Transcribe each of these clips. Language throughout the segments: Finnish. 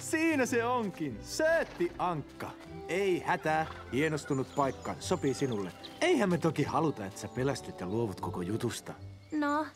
siinä se onkin. Söötti Ankka. Ei hätää, hienostunut paikka, sopii sinulle. Eihän me toki haluta, että sä pelästyt ja luovut koko jutusta. No,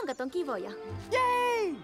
ankat on kivoja. Jei!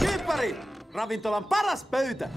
Kyyppäri! Ravintolan paras pöytä!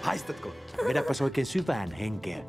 Haistatko? Vedäpäs oikein syvään henkeä.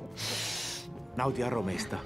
Nauti aromeista.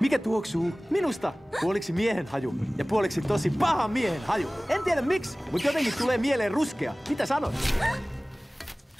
Mikä tuoksuu? Minusta! Puoliksi miehen haju ja puoliksi tosi paha miehen haju. En tiedä miksi, mutta jotenkin tulee mieleen ruskea. Mitä sanot?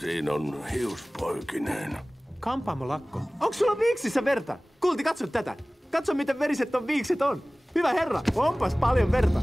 Siinä on hiuspoikinen. Kampaamo lakko. Onko sulla viiksissä verta? Kulti, katso tätä. Katso, miten veriset on viikset on. Hyvä herra, onpas paljon verta.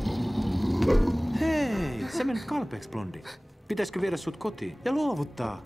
Hei, se meni kalpeeksi, blondi. Pitäisikö viedä sut kotiin ja luovuttaa?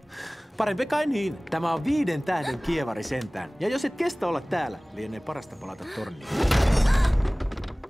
Parempi kai niin. Tämä on viiden tähden kievari sentään. Ja jos et kestä olla täällä, lienee parasta palata torniin.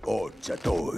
Oot sä toi?